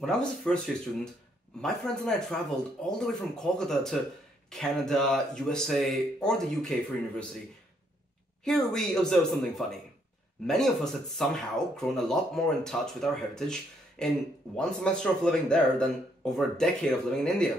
When I was a first year student, my friends and I traveled all the way from Kolkata to Canada, USA, or the UK for university. Here we observed something funny. Many of us had somehow grown a lot more in touch with our heritage in one semester of living there than over a decade of living in India.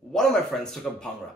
One of my friends took up Bhangra.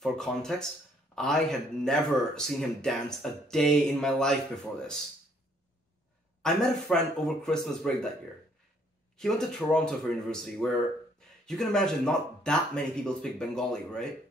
For context, I had never seen him dance a day in my life before this. I met a friend over Christmas break that year. He went to Toronto for university, where you can imagine not that many people speak Bengali, right?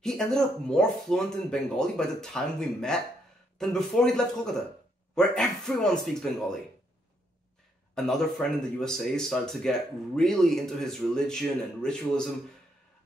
He ended up more fluent in Bengali by the time we met than before he left Kolkata, where everyone speaks Bengali. Another friend in the USA started to get really into his religion and ritualism.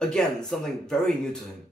Again, something very new to him.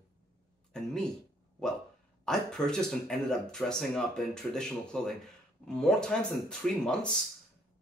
And me, well, I purchased and ended up dressing up in traditional clothing more times in three months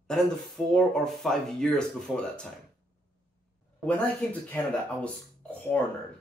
than in the four or five years before that time. When I came to Canada, I was cornered.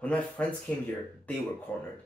When my friends came here, they were cornered.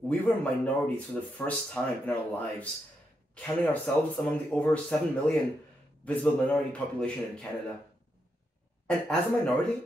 We were minorities for the first time in our lives, counting ourselves among the over 7 million visible minority population in Canada. And as a minority,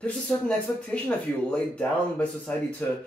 there's a certain expectation of you laid down by society to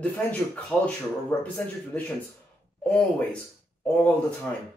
defend your culture or represent your traditions always, all the time.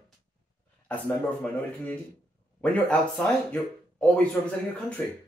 As a member of a minority community, when you're outside, you're always representing your country.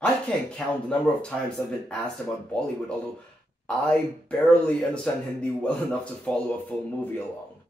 I can't count the number of times I've been asked about Bollywood, although I barely understand Hindi well enough to follow a full movie along.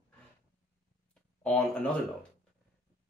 On another note,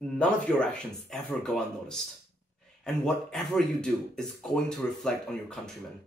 none of your actions ever go unnoticed. And whatever you do is going to reflect on your countrymen.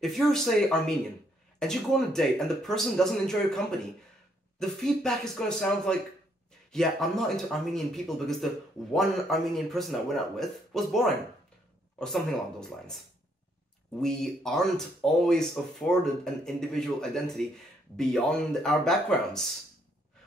If you're, say, Armenian, and you go on a date and the person doesn't enjoy your company, the feedback is going to sound like, yeah, I'm not into Armenian people because the one Armenian person I went out with was boring, or something along those lines. We aren't always afforded an individual identity beyond our backgrounds.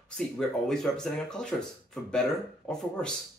See, we're always representing our cultures, for better or for worse.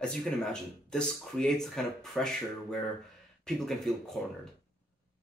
As you can imagine, this creates a kind of pressure where people can feel cornered.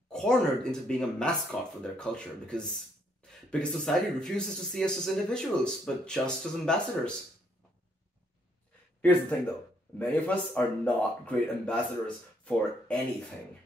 Cornered into being a mascot for their culture because, because society refuses to see us as individuals, but just as ambassadors. Here's the thing though, many of us are not great ambassadors for anything.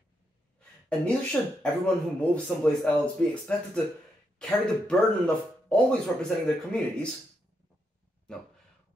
And neither should everyone who moves someplace else be expected to carry the burden of always representing their communities. No.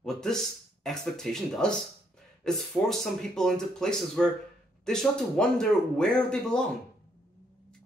What this expectation does is force some people into places where they start to wonder where they belong.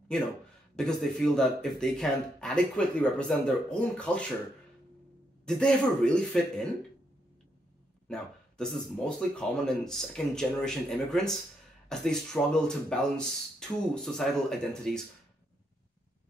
You know, because they feel that if they can't adequately represent their own culture, did they ever really fit in? Now, this is mostly common in second generation immigrants as they struggle to balance two societal identities.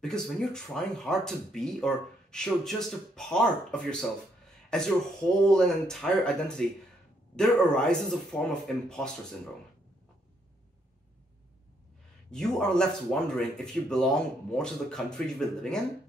Because when you're trying hard to be or show just a part of yourself as your whole and entire identity, there arises a form of imposter syndrome. You are left wondering if you belong more to the country you've been living in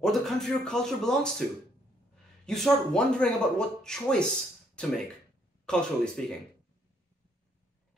or the country your culture belongs to. You start wondering about what choice to make, culturally speaking.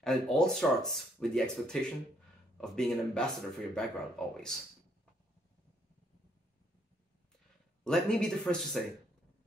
And it all starts with the expectation of being an ambassador for your background always. Let me be the first to say,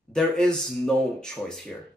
there is no choice here.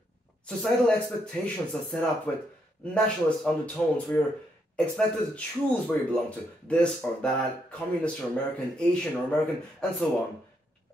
Societal expectations are set up with nationalist undertones where expected to choose where you belong to, this or that, communist or American, Asian or American, and so on.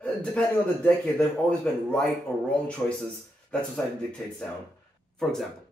Uh, depending on the decade, there have always been right or wrong choices that society dictates down. For example,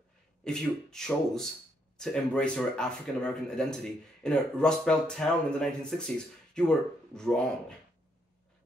if you chose to embrace your African American identity in a Rust Belt town in the 1960s, you were wrong.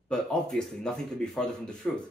But obviously, nothing could be farther from the truth.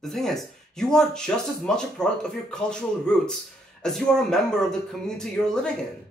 The thing is, you are just as much a product of your cultural roots as you are a member of the community you're living in.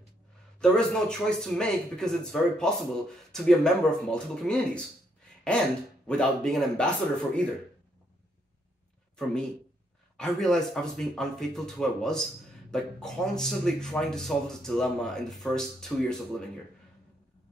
There is no choice to make because it's very possible to be a member of multiple communities, and without being an ambassador for either. For me, I realized I was being unfaithful to who I was by constantly trying to solve this dilemma in the first two years of living here.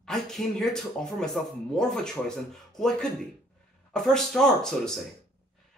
I came here to offer myself more of a choice than who I could be. A first start, so to say.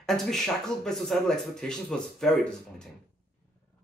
And to be shackled by societal expectations was very disappointing.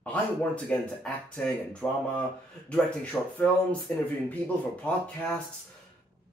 I wanted to get into acting and drama, directing short films, interviewing people for podcasts.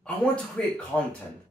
I wanted to create content.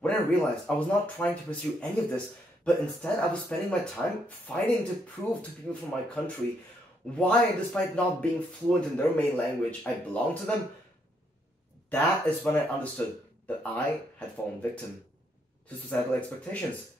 When I realized I was not trying to pursue any of this But instead, I was spending my time fighting to prove to people from my country why, despite not being fluent in their main language, I belong to them. That is when I understood that I had fallen victim to societal expectations,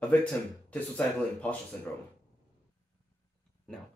a victim to societal imposter syndrome. Now,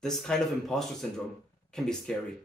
this kind of imposter syndrome can be scary.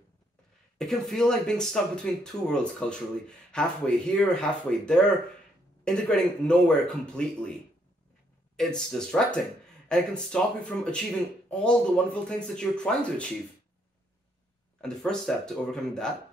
It can feel like being stuck between two worlds culturally, halfway here, halfway there, integrating nowhere completely. It's distracting, and it can stop you from achieving all the wonderful things that you're trying to achieve. And the first step to overcoming that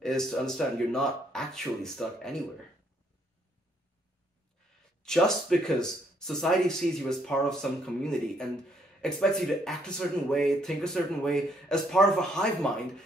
is to understand you're not actually stuck anywhere. Just because society sees you as part of some community and expects you to act a certain way, think a certain way, as part of a hive mind,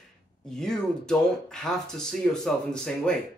you don't have to see yourself in the same way.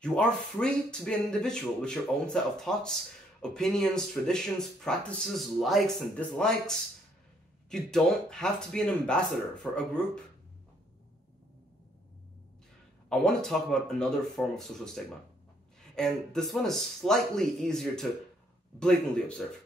You are free to be an individual with your own set of thoughts, opinions, traditions, practices, likes, and dislikes. You don't have to be an ambassador for a group. I want to talk about another form of social stigma. And this one is slightly easier to blatantly observe.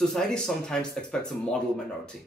Society sometimes expects a model minority.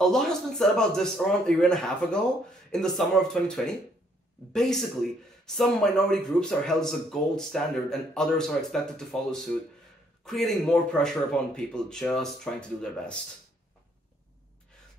A lot has been said about this around a year and a half ago, in the summer of 2020. Basically, some minority groups are held as a gold standard and others are expected to follow suit, creating more pressure upon people just trying to do their best.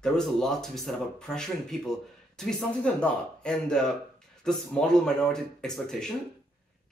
There is a lot to be said about pressuring people to be something they're not, and uh, this model minority expectation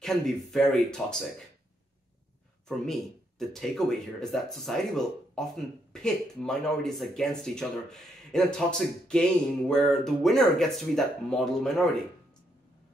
can be very toxic. For me, the takeaway here is that society will often pit minorities against each other in a toxic game where the winner gets to be that model minority.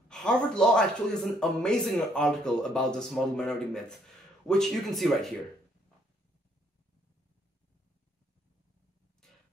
Harvard Law actually has an amazing article about this model minority myth, which you can see right here.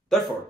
Therefore,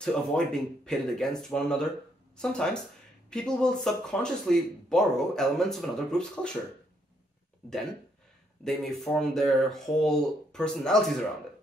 to avoid being pitted against one another, sometimes people will subconsciously borrow elements of another group's culture. Then, they may form their whole personalities around it.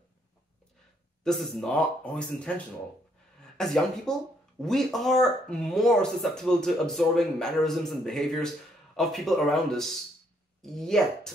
This is not always intentional. As young people, we are more susceptible to absorbing mannerisms and behaviors of people around us. Yet,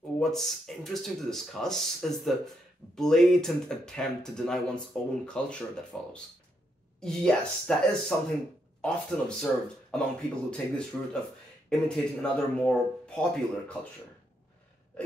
what's interesting to discuss is the blatant attempt to deny one's own culture that follows. Yes, that is something often observed among people who take this route of imitating another more popular culture.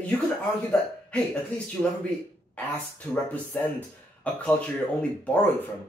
You could argue that, hey, at least you'll never be asked to represent a culture you're only borrowing from.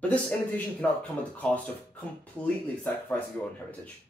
But this imitation cannot come at the cost of completely sacrificing your own heritage.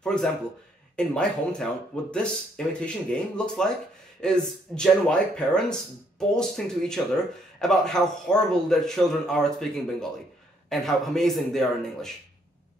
For example, in my hometown, what this imitation game looks like is Gen Y parents boasting to each other about how horrible their children are at speaking Bengali and how amazing they are in English.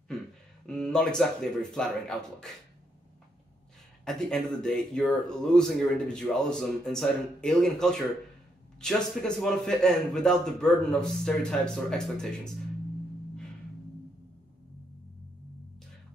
Hmm, not exactly a very flattering outlook. At the end of the day, you're losing your individualism inside an alien culture just because you want to fit in without the burden of stereotypes or expectations.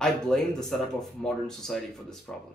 I blame the setup of modern society for this problem.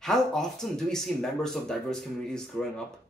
How often do we see members of diverse communities growing up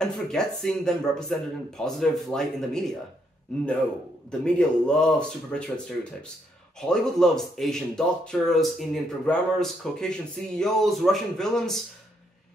and forget seeing them represented in positive light in the media? No, the media loves to perpetuate stereotypes. Hollywood loves Asian doctors, Indian programmers, Caucasian CEOs, Russian villains.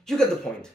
You get the point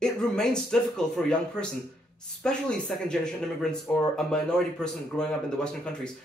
it remains difficult for a young person, especially second generation immigrants or a minority person growing up in the Western countries,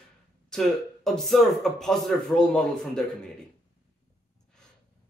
to observe a positive role model from their community.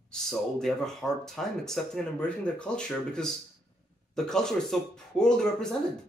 So they have a hard time accepting and embracing their culture because the culture is so poorly represented.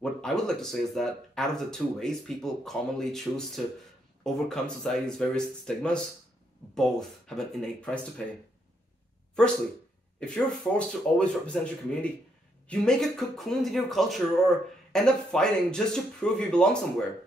What I would like to say is that out of the two ways people commonly choose to overcome society's various stigmas, both have an innate price to pay. Firstly, if you're forced to always represent your community, you may get cocooned in your culture or end up fighting just to prove you belong somewhere.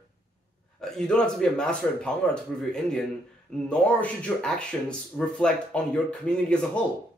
Uh, you don't have to be a master at Bhangra to prove you're Indian, nor should your actions reflect on your community as a whole.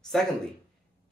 Secondly,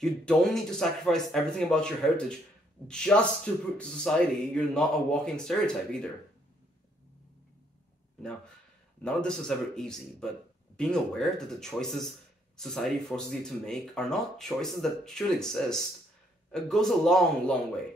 you don't need to sacrifice everything about your heritage just to prove to society you're not a walking stereotype either. Now, none of this is ever easy, but being aware that the choices society forces you to make are not choices that should exist. It goes a long, long way.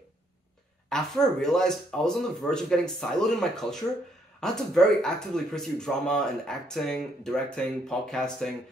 After I realized I was on the verge of getting siloed in my culture, I had to very actively pursue drama and acting, directing, podcasting,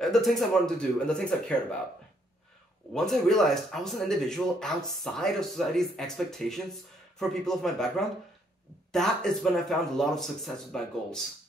uh, the things I wanted to do and the things I cared about. Once I realized I was an individual outside of society's expectations for people of my background, that is when I found a lot of success with my goals.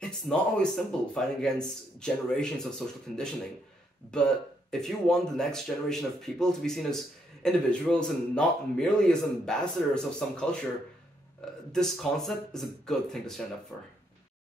It's not always simple fighting against generations of social conditioning, but if you want the next generation of people to be seen as individuals and not merely as ambassadors of some culture, uh, this concept is a good thing to stand up for.